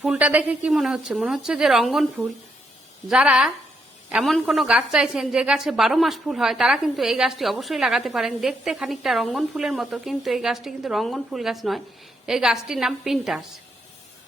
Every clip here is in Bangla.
ফুলটা দেখে কি মনে হচ্ছে? মনে হচ্ছে যে রঙ্গন ফুল। যারা এমন কোনো গাছ চাইছেন যে গাছে বারো মাস ফুল হয়, তারা কিন্তু এই গাছটি অবশ্যই লাগাতে পারেন। দেখতে খানিকটা রঙ্গন ফুলের মতো, কিন্তু এই গাছটি কিন্তু রঙ্গন ফুল গাছ নয়। এই গাছটির নাম পিন্টাস।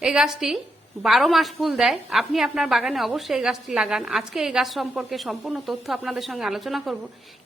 এই গাছটি বারো মাস ফুল দেয়। আপনি আপনার বাগানে অবশ্যই এই গাছটি লাগান। আজকে এই গাছ সম্পর্কে সম্পূর্ণ তথ্য আপনাদের সঙ্গে আলোচনা করব।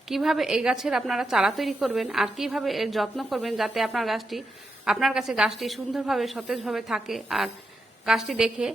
কীভাবে এই গাছের আপনারা চারা তৈরি করবেন আর কীভাবে এর যত্ন করবেন যাতে আপনার গাছটি, আপনার কাছে গাছটি সুন্দরভাবে, সতেজভাবে থাকে আর গাছটি দেখে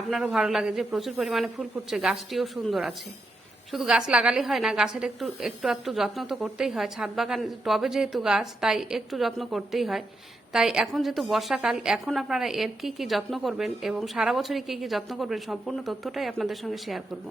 আপনারও ভালো লাগে যে প্রচুর পরিমাণে ফুল ফুটছে, গাছটিও সুন্দর আছে। শুধু গাছ লাগালেই হয় না, গাছের একটু একটু একটু যত্ন তো করতেই হয়। ছাদ বাগান, টবে যেহেতু গাছ, তাই একটু যত্ন করতেই হয়। তাই এখন যেহেতু বর্ষাকাল, এখন আপনারা এর কি কি যত্ন করবেন এবং সারা বছরই কি কি যত্ন করবেন, সম্পূর্ণ তথ্যটাই আপনাদের সঙ্গে শেয়ার করব।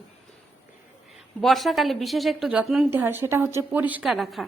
বর্ষাকালে বিশেষ একটু যত্ন নিতে হয়, সেটা হচ্ছে পরিষ্কার রাখা।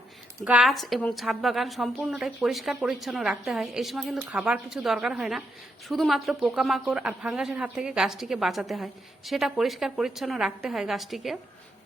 গাছ এবং ছাদ বাগান সম্পূর্ণটাই পরিষ্কার, পরিচ্ছন্ন রাখতে হয়। এই সময় কিন্তু খাবার কিছু দরকার হয় না। শুধুমাত্র পোকামাকড় আর ফাঙ্গাসের হাত থেকে গাছটিকে বাঁচাতে হয়। সেটা পরিষ্কার, পরিচ্ছন্ন রাখতে হয় গাছটিকে।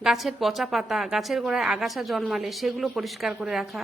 গাছের পচা পাতা, গাছের গোড়ায় আগাছা জন্মালে সেগুলো পরিষ্কার করে রাখা।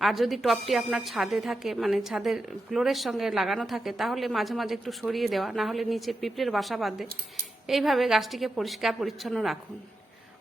আর যদি টপটি আপনার ছাদে থাকে মানে ছাদের ফ্লোরের সঙ্গে লাগানো থাকে, তাহলে মাঝে মাঝে একটু সরিয়ে দেওয়া, না হলে নিচে পিঁপড়ের বাসা বাঁধে। এইভাবে গাছটিকে পরিষ্কার, পরিচ্ছন্ন রাখুন।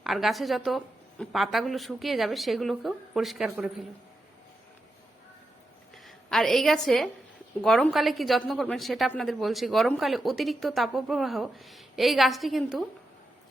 আর গাছে যত পাতাগুলো শুকিয়ে যাবে, সেগুলোকেও পরিষ্কার করে ফেলুন আর এই গাছে গরমকালে কি যত্ন করবেন সেটা আপনাদের বলছি। গরমকালে অতিরিক্ত তাপপ্রবাহ, এই গাছটি কিন্তু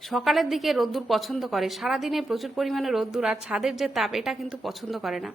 সকালের দিকে রোদ্দুর পছন্দ করে। সারাদিনে প্রচুর পরিমাণে রোদ্দুর আর ছাদের যে তাপ, এটা কিন্তু পছন্দ করে না।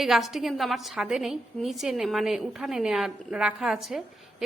এই গাছটি কিন্তু আমার ছাদে নেই, নিচে মানে উঠানে নেওয়া রাখা আছে।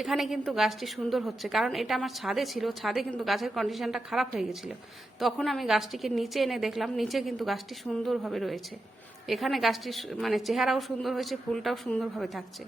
এখানে কিন্তু গাছটি সুন্দর হচ্ছে, কারণ এটা আমার ছাদে ছিল। ছাদে কিন্তু গাছের কন্ডিশনটা খারাপ হয়ে গেছিল। তখন আমি গাছটিকে নিচে এনে দেখলাম, নিচে কিন্তু গাছটি সুন্দরভাবে রয়েছে। এখানে গাছটি মানে চেহারাও সুন্দর হয়েছে, ফুলটাও সুন্দরভাবে থাকছে।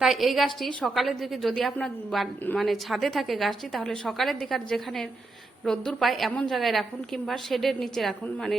তাই এই গাছটি সকালের দিকে যদি আপনার মানে ছাদে থাকে গাছটি, তাহলে সকালের দিকে আর যেখানে রোদ্দুর পায় এমন জায়গায় রাখুন কিংবা শেডের নিচে রাখুন মানে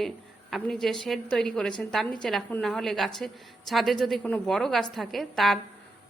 আপনি যে শেড তৈরি করেছেন তার নিচে রাখুন, না হলে গাছে ছাদে যদি কোনো বড় গাছ থাকে তার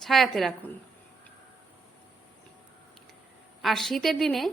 ছায়াতে রাখুন। আর শীতের দিনে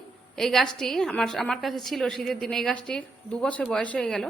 এই গাছটি আমার আমার কাছে ছিল শীতের দিনে, এই গাছটি দু বছর বয়স হয়ে গেল।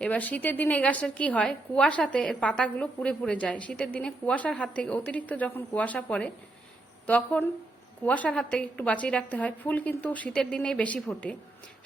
এবার শীতের দিনে এই গাছটার কি হয়? কুয়াশাতে এর পাতাগুলো পুড়ে পুড়ে যায়। শীতের দিনে কুয়াশার হাত থেকে অতিরিক্ত যখন কুয়াশা পড়ে, তখন কুয়াশার হাত থেকে একটু বাঁচিয়ে রাখতে হয়। ফুল কিন্তু শীতের দিনেই বেশি ফোটে।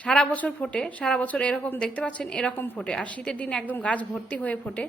সারা বছর ফোটে, সারা বছর এরকম দেখতে পাচ্ছেন এরকম ফোটে। আর শীতের দিনে একদম গাছ ভর্তি হয়ে ফোটে।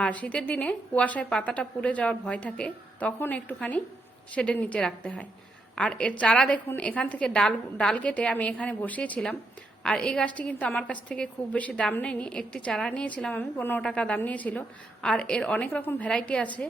আর শীতের দিনে কুয়াশায় পাতাটা পুড়ে যাওয়ার ভয় থাকে, তখন একটুখানি শেডের নিচে রাখতে হয়। আর এর চারা দেখুন, এখান থেকে ডাল ডাল কেটে আমি এখানে বসিয়েছিলাম। আর এই গাছটি কিন্তু আমার কাছ থেকে খুব বেশি দাম নেয়নি। একটি চারা নিয়েছিলাম আমি পনেরো টাকা দাম নিয়েছিল। আর এর অনেক রকম ভ্যারাইটি আছে।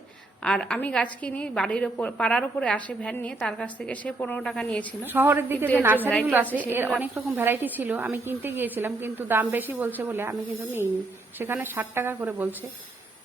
আর আমি গাছ কিনি বাড়ির ওপর পাড়ার ওপরে আসে ভ্যান নিয়ে তার কাছ থেকে সে পনেরো টাকা নিয়েছিল। শহরের দিকে যে নার্সারিগুলো আছে এর অনেক রকম ভ্যারাইটি ছিল। আমি কিনতে গিয়েছিলাম কিন্তু দাম বেশি বলছে বলে আমি কিন্তু নিইনি। সেখানে ষাট টাকা করে বলছে।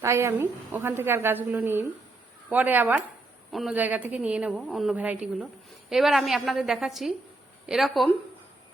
তাই আমি ওখান থেকে আর গাছগুলো নিইনি। পরে আবার অন্য জায়গা থেকে নিয়ে নেব অন্য ভ্যারাইটিগুলো এবার আমি আপনাদের দেখাচ্ছি এরকম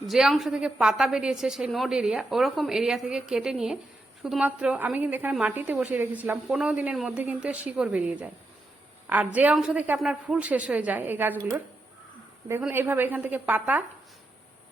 যে অংশ থেকে পাতা বেরিয়েছে সেই নোড এরিয়া, ওরকম এরিয়া থেকে কেটে নিয়ে শুধুমাত্র আমি কিন্তু এখানে মাটিতে বসিয়ে রেখেছিলাম, পনেরো দিনের মধ্যে কিন্তু শিকড় বেরিয়ে যায়। আর যে অংশ থেকে আপনার ফুল শেষ হয়ে যায় এই গাছগুলোর, দেখুন এইভাবে এখান থেকে পাতা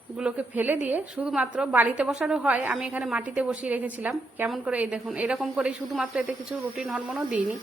গুলোকে ফেলে দিয়ে শুধুমাত্র বাড়িতে বসানো হয়, আমি এখানে মাটিতে বসিয়ে রেখেছিলাম। কেমন করে এই দেখুন, এরকম করেই শুধুমাত্র এতে কিছু রুটিন হরমোনও দিইনি।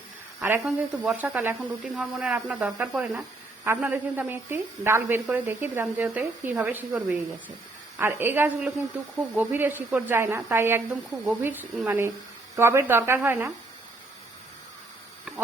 আর এখন যেহেতু বর্ষাকাল, এখন রুটিন হরমোনের আপনার দরকার পড়ে না আপনাদের কিন্তু আমি একটি ডাল বের করে দেখিয়ে দিলাম যে ওতে কীভাবে শিকড় বেরিয়ে গেছে। আর এই গাছগুলো কিন্তু খুব গভীরে শিকড় যায় না, তাই একদম খুব গভীর মানে টবের দরকার হয় না।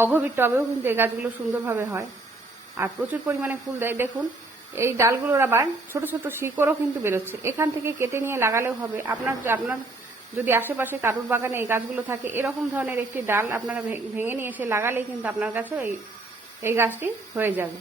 অগভীর টবেও কিন্তু এই গাছগুলো সুন্দরভাবে হয়। আর প্রচুর পরিমাণে ফুল দেয়। দেখুন, এই ডালগুলোর আবার ছোট ছোট শিকড়ও কিন্তু বেরোচ্ছে। এখান থেকে কেটে নিয়ে লাগালেও হবে। আপনার আপনার যদি আশেপাশে কারুর বাগানে এই গাছগুলো থাকে, এরকম ধরনের একটি ডাল আপনারা ভেঙে নিয়ে এসে লাগালেই কিন্তু আপনার কাছে এই এই গাছটি হয়ে যাবে।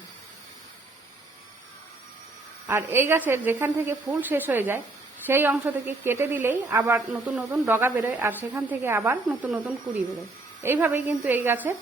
আর এই গাছের যেখান থেকে ফুল শেষ হয়ে যায়, সেই অংশ থেকে কেটে দিলেই আবার নতুন নতুন ডগা বেরোয় আর সেখান থেকে আবার নতুন নতুন কুড়ি বেরোয়। এইভাবেই কিন্তু এই গাছের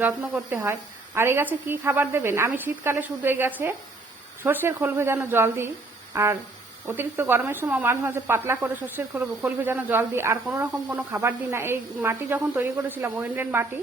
যত্ন করতে হয়। আর এই গাছে কি খাবার দেবেন? আমি শীতকালে শুধু এই গাছে সর্ষের খোল ভেজানো জল দিই আর অতিরিক্ত গরমের সময় মাঝে মাঝে পাতলা করে সর্ষের খোল ভেজানো জল দিই আর কোনো রকম কোনো খাবার দিই না। এই মাটি যখন তৈরি করেছিলাম ওয়েন্ডেন মাটি,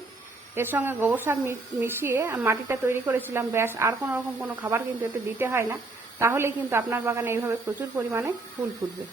এর সঙ্গে গোবর সার মিশিয়ে মাটিটা তৈরি করেছিলাম, ব্যাস আর কোনো রকম কোনো খাবার কিন্তু এতে দিতে হয় না। তাহলেই কিন্তু আপনার বাগানে এইভাবে প্রচুর পরিমাণে ফুল ফুটবে।